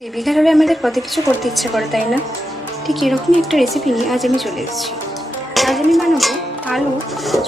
বেবিঘাট হলে আমাদের কত কিছু করতে ইচ্ছে করে, তাই না? ঠিক এরকমই একটা রেসিপি নিয়ে আজ আমি চলে এসেছি। আজ আমি বানাবো আলু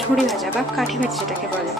ঝুড়ি ভাজা বা কাঠি ভাজা যেটাকে বলে।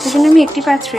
সেজন্য আমি একটি পাত্রে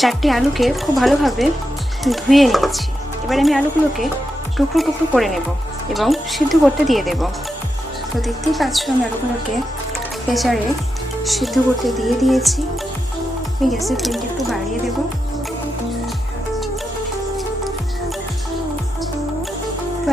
চারটি আলুকে খুব ভালোভাবে ধুয়ে নিয়েছি। এবার আমি আলুগুলোকে টুকরো টুকরো করে নেব এবং সিদ্ধ করতে দিয়ে দেব। তো দেখতেই পাচ্ছ আমি আলুগুলোকে প্রেসারে সিদ্ধ করতে দিয়ে দিয়েছি। আমি গ্যাসের ফ্লেমটা একটু বাড়িয়ে দেবো।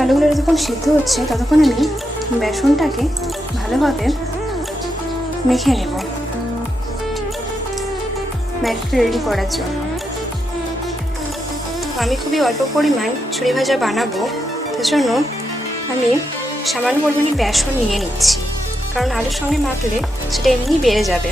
আলুগুলো যখন সিদ্ধ হচ্ছে, ততক্ষণ আমি বেসনটাকে ভালোভাবে মেখে নেব। ব্যাটারটা রেডি করার জন্য। আমি খুবই অল্প পরিমাণ ছুরি ভাজা বানাবো তার জন্য আমি সামান্য পরিমাণে বেসন নিয়ে নিচ্ছি। কারণ আলুর সঙ্গে মাখলে সেটা এমনি বেড়ে যাবে।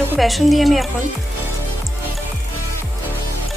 এটুকু বেসন দিয়ে আমি এখন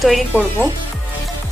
তৈরি করব।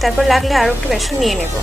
তারপর লাগলে আরও একটু বেসন নিয়ে নেব।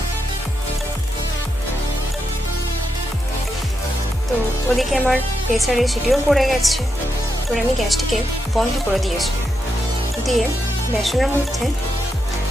তো ওদিকে আমার প্রেসারে সিটিও পড়ে গেছে। এবার আমি গ্যাসটিকে বন্ধ করে দিয়েছি দিয়ে বেসনের মধ্যে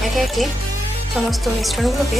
একে একে সমস্ত মিশ্রণগুলোকে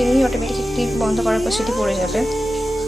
এমনি অটোমেটিক একটি বন্ধ করার পর সেটি পড়ে যাবে।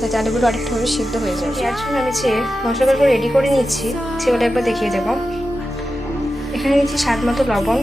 তাতে আলুগুলো আরেকটাভাবে সিদ্ধ হয়ে যাবে। যার জন্য আমি যে মশলাগুলো রেডি করে নিচ্ছি, সেগুলো একবার দেখিয়ে দেবো। এখানে নিচ্ছি স্বাদ মতো লবণ,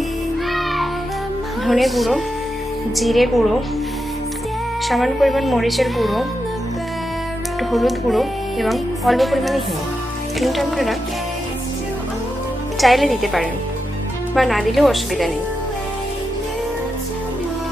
ধনে গুঁড়ো, জিরে গুঁড়ো, সামান্য পরিমাণ মরিচের গুঁড়ো, একটু হলুদ গুঁড়ো এবং অল্প পরিমাণে হিং হিংটা আপনারা চাইলে দিতে পারেন বা না দিলেও অসুবিধা নেই।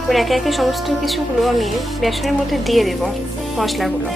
এবার একে একে সমস্ত কিছুগুলো আমি বেসনের মধ্যে দিয়ে দেব মশলাগুলো।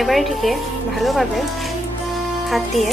এবার এটিকে ভালোভাবে হাত দিয়ে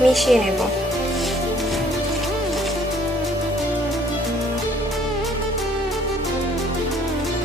মিশিয়ে নেব।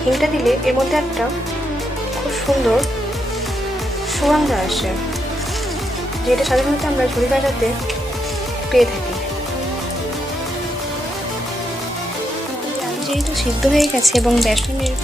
হিংটা দিলে এর মধ্যে একটা খুব সুন্দর সুগন্ধ আসে, যেটা সাধারণত আমরা ঝুড়ি ভাজাতে পেয়ে থাকি। যেহেতু সিদ্ধ হয়ে গেছে এবং বেসনের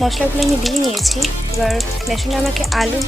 মশলাগুলো আমি দিয়ে নিয়েছি, এবার বেসনে আমাকে আলু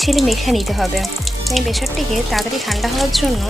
ছিলে মেখে নিতে হবে। তাই বেসনটিকে তাড়াতাড়ি ঠান্ডা হওয়ার জন্য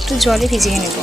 একটু জলে ভিজিয়ে নেব।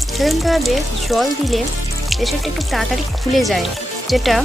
সাধারণতভাবে জল দিলে বেসনটা একটু তাড়াতাড়ি খুলে যায়, যেটা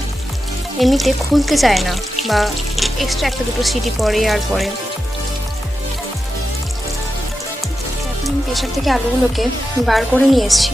এমনিতে খুলতে চায় না বা এক্সট্রা একটা দুটো সিটি পরে আর পরে। প্রেশার থেকে আলুগুলোকে বার করে নিয়েছি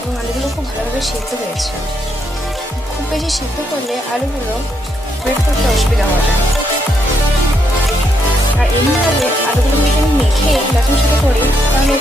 এবং আলুগুলো খুব ভালোভাবে সিদ্ধ হয়েছে। খুব বেশি সিদ্ধ করলে আলুগুলো ওয়েট করতে অসুবিধা হবে। আর এমনিভাবে আলুগুলো যদি আমি মেখে বেসনের সাথে করি, তাহলে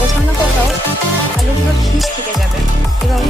কোথাও না কোথাও আলুগুলোর খিস থেকে যাবে। এবং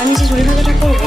আমি যে ঝুড়ি ভাজাটা করব,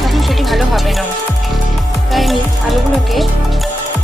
তখন সেটি ভালো হবে না। তাই আমি আলুগুলোকে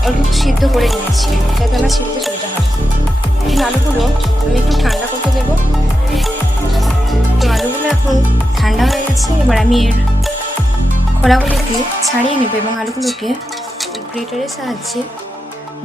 অল্প সিদ্ধ করে নিয়েছি, যাতে আমার সিদ্ধ এই আলুগুলো আমি একটু ঠান্ডা করতে দেবো। তো আলুগুলো এখন ঠান্ডা হয়ে গেছে, এবার আমি এর খোলাগুলোকে ছাড়িয়ে নেব এবং আলুগুলোকে গ্রেটারের সাহায্যে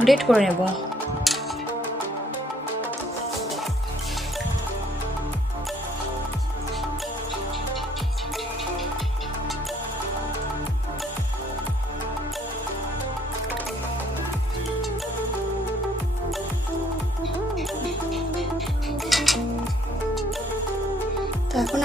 গ্রেট করে নেব।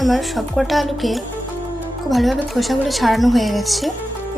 আমার সবকটা আলুকে খুব ভালোভাবে খোসাগুলো ছাড়ানো হয়ে গেছে।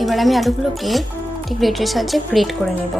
এবার আমি আলুগুলোকে ঠিক গ্রেটের সাহায্যে গ্রেট করে নেব।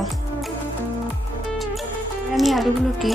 আমি আলুগুলোকে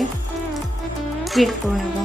গ্রেট করে নেব।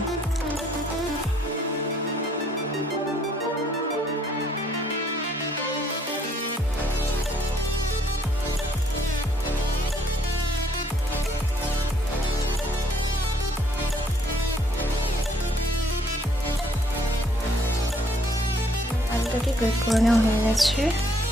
গ্রেট করে নেওয়া হয়ে গেছে।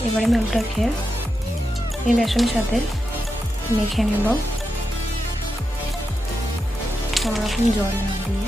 এবারে আমি আলুটাকে এই বেসনের সাথে মেখে নেব। কোনো রকম জল না দিয়ে।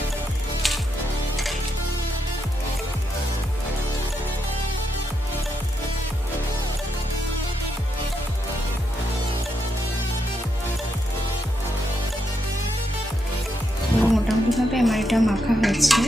আলুভাবে আমার এটা মাখা হয়েছে।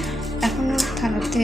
এখনও থালাতে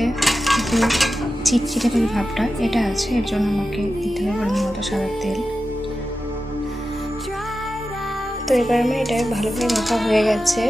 চিটচিটে যে ভাবটা, এটা আছে, এর জন্য আমাকে দিতে হবে পরিমাণ মতো সাদা তেল। তো এবার আমার এটা ভালোভাবে মাখা হয়ে গেছে।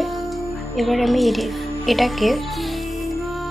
এবার আমি এটি- এটাকে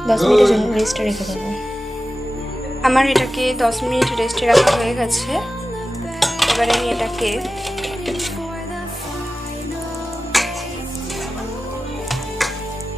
দশ মিনিটের জন্য রেস্টে রেখে দেবো। আমার এটাকে দশ মিনিট রেস্টে রাখা হয়ে গেছে। এবার আমি এটাকে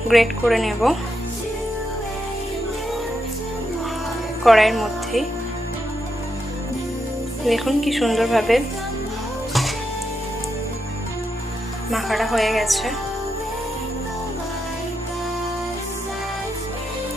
গ্রেট করে নেব। কড়াইয়ের মধ্যেই দেখুন কি সুন্দরভাবে মাখাটা হয়ে গেছে।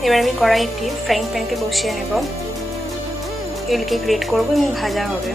এবার আমি কড়াই একটি ফ্রাইং প্যানকে বসিয়ে নেব। এলকে গ্রেট করব এবং ভাজা হবে।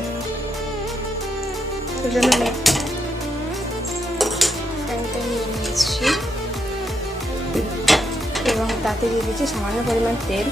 জন্য নিয়ে নিয়েছি। এবং তাতে দিয়ে দিয়েছি সামান্য পরিমাণ তেল।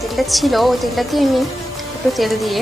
তেলটা ছিল, ওই তেলটা দিয়ে আমি একটু তেল দিয়ে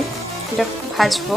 এটা ভাজবো।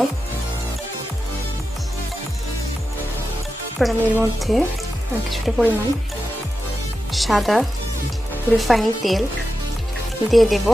আমি এর মধ্যে কিছুটা পরিমাণ সাদা রিফাইন তেল দিয়ে দেব।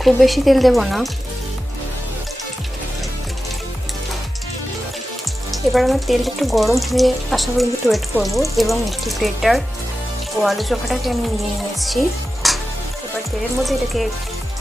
খুব বেশি তেল দেব না। এবার আমার তেলটা একটু গরম হয়ে আসা পর্যন্ত একটু ওয়েট করব এবং একটি গ্রেটার ও আলু চোখাটাকে আমি নিয়ে নিয়েছি। তেলের মধ্যে এটাকে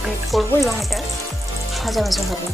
গ্রেট করব এবং এটা ভাজা ভাজা হবে।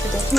তো দেখুন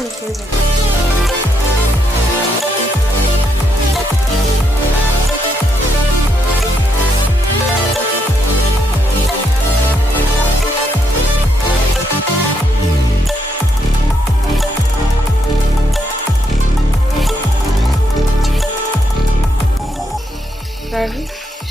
আর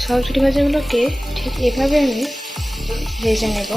সব ছুটি ভাজাগুলোকে ঠিক এভাবে আমি ভেজে নেব।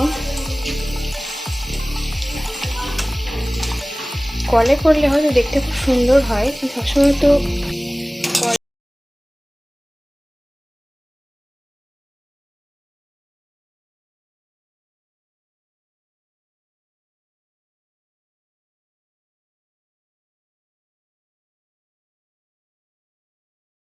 কলে করলে হয়তো দেখতে খুব সুন্দর হয়। কিন্তু সবসময় তো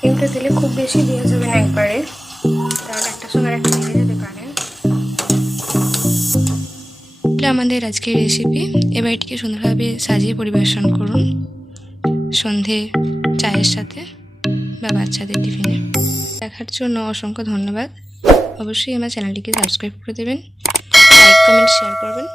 ডিমটা দিলে খুব বেশি দেওয়া যাবে না একবারে। তাহলে একটা সঙ্গে একটা লেগে যেতে পারে। এটা আমাদের আজকের রেসিপি এবার এটিকে সুন্দরভাবে সাজিয়ে পরিবেশন করুন। সন্ধে চায়ের সাথে বা বাচ্চাদের টিফিনে। দেখার জন্য অসংখ্য ধন্যবাদ। অবশ্যই আমার চ্যানেলটিকে সাবস্ক্রাইব করে দেবেন। লাইক কমেন্ট শেয়ার করবেন।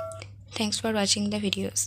Thanks for watching the videos